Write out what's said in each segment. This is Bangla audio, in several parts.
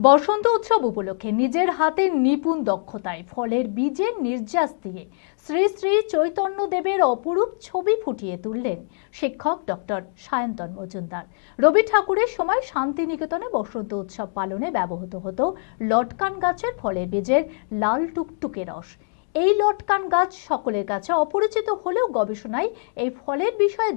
বসন্ত উৎসব উপলক্ষে নিজের হাতে নিপুণ দক্ষতায় ফলের বীজের নির্যাস দিয়ে শ্রী শ্রী চৈতন্য দেবের অপরূপ ছবি ফুটিয়ে তুললেন শিক্ষক ডক্টর সায়ন্তন মজুমদার। রবি ঠাকুরের সময় শান্তিনিকেতনে বসন্ত উৎসব পালনে ব্যবহৃত হতো লটকান গাছের ফলের বীজের লাল টুকটুকে রস। এই লটকান গাছ সকলের কাছে অপরিচিত হলেও গবেষণায় এই ফলের বিষয়ে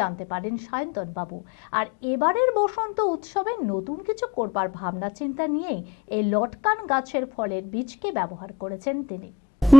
জানতে পারেন সায়ন্তন বাবু। আর এবারের বসন্ত উৎসবে নতুন কিছু করবার ভাবনা চিন্তা নিয়েই এই লটকান গাছের ফলের বীজকে ব্যবহার করেছেন তিনি।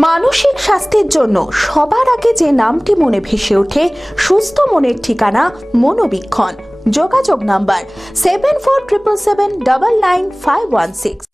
মানসিক স্বাস্থ্যের জন্য সবার আগে যে নামটি মনে ভেসে ওঠে, সুস্থ মনের ঠিকানা মনোবীক্ষণ। যোগাযোগ number seven four triple seven double nine five one six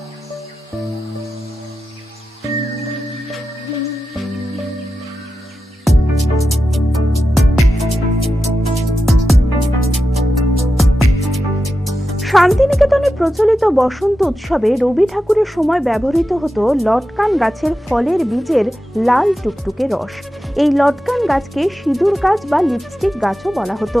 শান্তিনিকেতনে প্রচলিত বসন্ত উৎসবে রবি ঠাকুরের সময় ব্যবহৃত হতো লটকান গাছের ফলের বীজের লাল টুকটুকে রস। এই লটকান গাছকে সিঁদুর গাছ বা লিপস্টিক গাছও বলা হতো।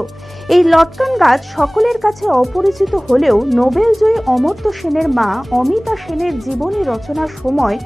এই লটকান গাছ সকলের কাছে অপরিচিত হলেও নোবেলজয়ী অমর্ত্য সেনের মা অমিতা সেনের জীবনী রচনার সময়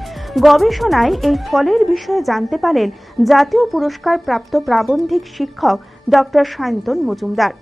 গবেষণায় এই ফলের বিষয়ে জানতে পারেন জাতীয় পুরস্কার প্রাপ্ত প্রাবন্ধিক শিক্ষক ডক্টর সায়ন্তন মজুমদার।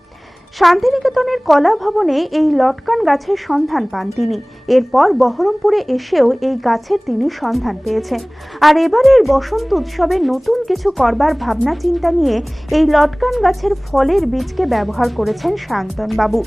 শান্তিনিকেতনের কলা ভবনে এই লটকান গাছের সন্ধান পান তিনি। এরপর বহরমপুরে এসেও এই গাছের তিনি সন্ধান পেয়েছেন। আর এবারের বসন্ত উৎসবে নতুন কিছু করবার ভাবনা চিন্তা নিয়ে এই লটকান গাছের ফলের বীজকে ব্যবহার করেছেন শান্তন বাবু।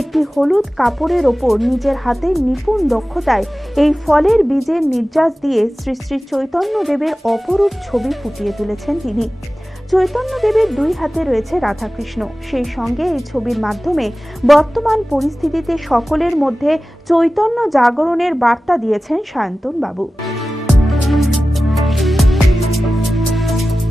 একটি হলুদ কাপড়ের ওপর নিজের হাতের নিপুণ দক্ষতায় এই ফলের বীজের নির্যাস দিয়ে শ্রী শ্রী চৈতন্য দেবের অপরূপ ছবি ফুটিয়ে তুলেছেন তিনি। চৈতন্য দেবের দুই হাতে রয়েছে রাধাকৃষ্ণ। সেই সঙ্গে এই ছবির মাধ্যমে বর্তমান পরিস্থিতিতে সকলের মধ্যে চৈতন্য জাগরণের বার্তা দিয়েছেন সায়ন্তন বাবু।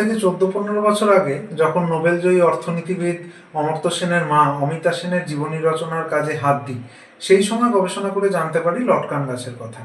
থেকে চোদ্দ পনেরো বছর আগে যখন নোবেলজয়ী অর্থনীতিবিদ অমর্ত্য সেনের মা অমিতা সেনের জীবনী রচনার কাজে হাত দিই, সেই সময় গবেষণা করে জানতে পারি লটকান গাছের কথা।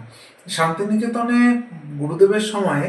শান্তিনিকেতনে গুরুদেবের সময়ে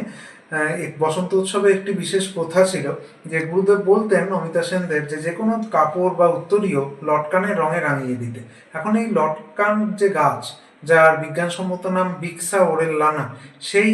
বসন্ত উৎসবে একটি বিশেষ প্রথা ছিল যে গুরুদেব বলতেন অমিতা সেনদের যে যে কোনো কাপড় বা উত্তরীয় লটকানের রঙে রাঙিয়ে দিতে। এখন এই লটকান যে গাছ যার বিজ্ঞানসম্মত নাম বিক্সা ওরেল লানা। সেই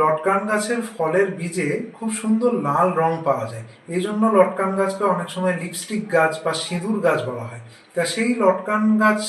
লটকান গাছের ফলের বীজে খুব সুন্দর লাল রং পাওয়া যায়। এই জন্য লটকান গাছকে অনেক সময় লিপস্টিক গাছ বা সিঁদুর গাছ বলা হয়। তা সেই লটকান গাছ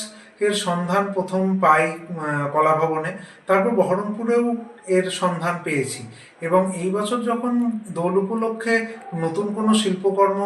এর সন্ধান প্রথম পাই কলাভবনে। কলা ভবনে তারপর বহরমপুরেও এর সন্ধান পেয়েছি। এবং এই বছর যখন দোল উপলক্ষে নতুন কোনো শিল্পকর্ম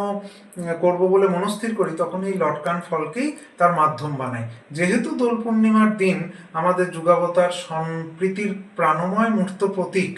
করব বলে মনস্থির করি, তখন এই লটকান ফলকেই তার মাধ্যম বানাই। যেহেতু দোল পূর্ণিমার দিন, আমাদের যুগাবতার সম্প্রীতির প্রাণময় মূর্ত প্রতীক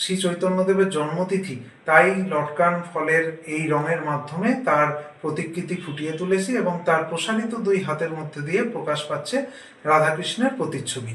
শ্রী চৈতন্যদেবের জন্মতিথি, তাই লটকান ফলের এই রঙের মাধ্যমে তার প্রতিকৃতি ফুটিয়ে তুলেছি এবং তার প্রসারিত দুই হাতের মধ্যে দিয়ে প্রকাশ পাচ্ছে রাধাকৃষ্ণের প্রতিচ্ছবি।